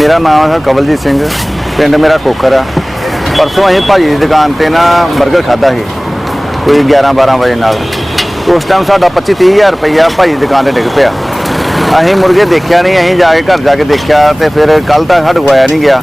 ਮੇਰਾ ਨਾਮ ਹੈ ਕਵਲਜੀਤ ਸਿੰਘ ਪਿੰਡ ਮੇਰਾ ਕੋਕਰ ਆ। ਪਰਸੋਂ ਅਸੀਂ ਭਾਜੀ ਦੀ ਦੁਕਾਨ ਤੇ ਨਾ 버ਗਰ ਖਾਦਾ ਸੀ ਕੋਈ 11 12 ਵਜੇ ਨਾਲ। ਉਸ ਟਾਈਮ ਸਾਡਾ 25 30 ਹਜ਼ਾਰ ਰੁਪਈਆ ਭਾਜੀ ਦੀ ਦੁਕਾਨ ਤੇ ਡਿੱਗ ਪਿਆ। ਅਸੀਂ ਮੁਰਗੇ ਦੇਖਿਆ ਨਹੀਂ ਅਸੀਂ ਜਾ ਕੇ ਘਰ ਜਾ ਕੇ ਦੇਖਿਆ ਤੇ ਫਿਰ ਕੱਲ ਤਾਂ ਸਾਡੇ ਕੋਲ ਆਇਆ ਨਹੀਂ ਗਿਆ।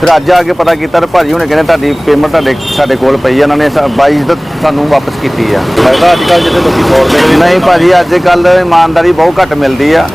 ਫਿਰ ਅੱਜ ਆ ਕੇ ਪਤਾ ਕੀਤਾ ਤੇ ਭਾਜੀ ਹੁਣੇ ਕਹਿੰਦੇ ਤੁਹਾਡੀ ਪੇਮੈਂਟ ਤੁਹਾਡੇ ਸਾਡੇ ਕੋਲ ਪਈ ਆ ਉਹਨਾਂ ਨੇ 22 ਦਾ ਸਾਨੂੰ ਵਾਪਸ ਕੀਤੀ ਆ। ਲੱਗਦਾ ਅੱਜ ਕੱਲ੍ਹ ਜਿੱਥੇ ਲੋਕੀ 100 ਰੁਪਏ ਨਹੀਂ ਭਾਜੀ ਅੱਜ ਕੱਲ ਇਮਾਨਦਾਰੀ ਬਹੁਤ ਘੱਟ ਮਿਲਦੀ ਆ।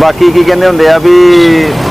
ਬਾਕੀ ਕੀ ਕਹਿੰਦੇ ਹੁੰਦੇ ਆ ਵੀ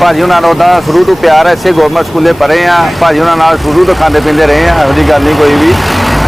ਭਾਜੀ ਉਹਨਾਂ ਨਾਲ ਉਹਦਾ ਸ਼ੁਰੂ ਤੋਂ ਪਿਆਰ ਐ ਇਸੇ ਗਵਰਨਮੈਂਟ ਸਕੂਲੇ ਪੜ੍ਹੇ ਆ। ਭਾਜੀ ਉਹਨਾਂ ਨਾਲ ਸ਼ੁਰੂ ਤੋਂ ਖਾਂਦੇ ਪੀਂਦੇ ਰਹੇ ਆ ਇਹੋ ਜਿਹੀ ਗੱਲ ਨਹੀਂ ਕੋਈ ਵੀ।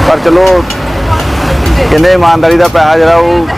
ਪਰ ਚਲੋ ਕਹਿੰਦੇ ਇਮਾਨਦਾਰੀ ਦਾ ਪੈਸਾ ਜਿਹੜਾ ਉਹ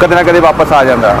ਕਦੇ ਨਾ ਕਦੇ ਵਾਪਸ ਆ ਜਾਂਦਾ।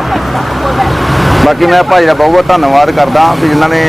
ਬਾਕੀ ਮੈਂ ਭਾਜੀ ਦਾ ਬਹੁਤ ਬਹੁਤ ਧੰਨਵਾਦ ਕਰਦਾ ਵੀ ਜਿਨ੍ਹਾਂ ਨੇ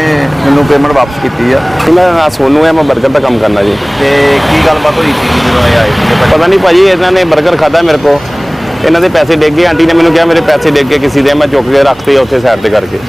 ਮੈਨੂੰ ਪੇਮੈਂਟ ਵਾਪਸ ਕੀਤੀ ਆ। ਮੇਰਾ ਨਾਮ ਸੋਨੂ ਹੈ ਮੈਂ 버ਗਰ ਦਾ ਕੰਮ ਕਰਨਾ ਜੀ। ਤੇ ਕੀ ਗੱਲਬਾਤ ਹੋਈ ਸੀ ਜਦੋਂ ਇਹ ਆਏ? ਪਤਾ ਨਹੀਂ ਭਾਜੀ ਇਹਨਾਂ ਨੇ 버ਗਰ ਖਾਦਾ ਮੇਰੇ ਕੋ ਇਹਨਾਂ ਦੇ ਪੈਸੇ ਡਿੱਗ ਗਏ। ਆਂਟੀ ਨੇ ਮੈਨੂੰ ਕਿਹਾ ਮੇਰੇ ਪੈਸੇ ਡਿੱਗ ਗਏ ਕਿਸੇ ਦੇ। ਮੈਂ ਚੁੱਕ ਕੇ ਰੱਖਤੇ ਉੱਥੇ ਸਾਈਡ ਤੇ ਕਰਕੇ।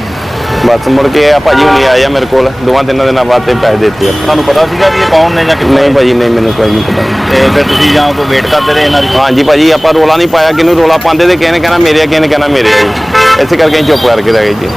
ਬਸ ਮੁੜ ਕੇ ਆ ਭਾਜੀ ਹੁਣੀ ਆਏ ਆ ਮੇਰੇ ਕੋਲ। ਦੋਵਾਂ ਤਿੰਨਾਂ ਦਿਨਾਂ ਬਾਅਦ ਤੇ ਪੈਸੇ ਦਿੱਤੇ ਆ। ਤੁਹਾਨੂੰ ਪਤਾ ਸੀਗਾ ਵੀ ਇਹ ਕੌਣ ਨੇ ਜਾਂ ਕਿੱਥੋਂ ਨਹੀਂ? ਭਾਜੀ ਨਹੀਂ ਮੈਨੂੰ ਕੋਈ ਨਹੀਂ ਪਤਾ। ਤੇ ਫਿਰ ਤੁਸੀਂ ਜਾਂ ਕੋਈ ਵੇਟ ਕਰਦੇ ਰਹੇ ਇਹਨਾਂ ਦੀ? ਹਾਂਜੀ ਭਾਜੀ ਆਪਾਂ ਰੋਲਾ ਨਹੀਂ ਪਾਇਆ। ਕਿਹਨੂੰ ਰੋਲਾ ਪਾਉਂਦੇ ਤੇ ਕਿਹਨੇ ਕਹਿਣਾ ਮੇਰੇ ਆ ਕਿਹਨੇ ਕਹਿਣਾ ਮੇਰੇ ਆ ਜੀ। ਇਸੇ ਕਰਕੇ ਅਸੀਂ ਚੁੱਪ ਕਰਕੇ ਰਹਿ ਗਏ ਜੀ।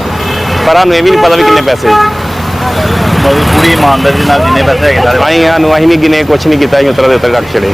ਪਰ ਸਾਨੂੰ ਇਹ ਵੀ ਨਹੀਂ ਪਤਾ ਵੀ ਕਿੰਨੇ ਪੈਸੇ। ਮਤਲਬ ਪੂਰੀ ਇਮਾਨਦਾਰੀ ਨਾਲ ਜਿੰਨੇ ਪੈਸੇ ਹੈਗੇ ਸਾਰੇ। ਅਸੀਂ ਸਾਨੂੰ ਅਸੀਂ ਨਹੀਂ ਗਿਨੇ ਕੁਛ ਨਹੀਂ ਕੀਤਾ ਅਸੀਂ ਉਤਰਾ ਦੇ ਉੱਤਰ ਰੱਖ ਛੜੇ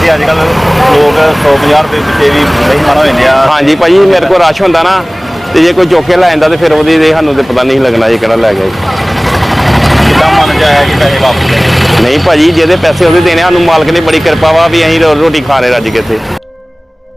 ਤੇ ਅੱਜ ਕੱਲ ਲੋਕ 150 ਰੁਪਏ ਪਿੱਛੇ ਵੀ ਨਹੀਂ ਮਨ ਹੋ ਜਾਂਦੇ ਆ ਹਾਂਜੀ ਭਾਜੀ ਮੇਰੇ ਕੋਲ ਰਸ਼ ਹੁੰਦਾ ਨਾ ਤੇ ਜੇ ਕੋਈ ਚੁੱਕ ਕੇ ਲੈ ਜਾਂਦਾ ਤੇ ਫਿਰ ਉਹਦੀ ਦੇ ਸਾਨੂੰ ਤੇ ਪਤਾ ਨਹੀਂ ਲੱਗਣਾ ਇਹ ਕਿਹੜਾ ਲੈ ਗਿਆ ਜੀ। ਕਿੱਦਾਂ ਮਨ ਚ ਆਇਆ ਕਿ ਪੈਸੇ ਵਾਪਸ ਦੇ ਨਹੀਂ ਭਾਜੀ ਜਿਹਦੇ ਪੈਸੇ ਉਹਦੇ ਦੇਣੇ ਸਾਨੂੰ ਮਾਲਕ ਨੇ ਬੜੀ ਕਿਰਪਾ ਵਾ ਵੀ ਅਸੀਂ ਰੋ- ਰੋਟੀ ਖਾ ਰਹੇ ਰੱਜ ਕੇ ਇੱਥੇ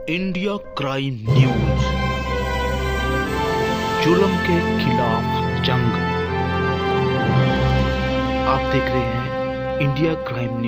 इंडिया क्राइम न्यूज जुल्म के खिलाफ जंग आप देख रहे हैं इंडिया क्राइम न्यूज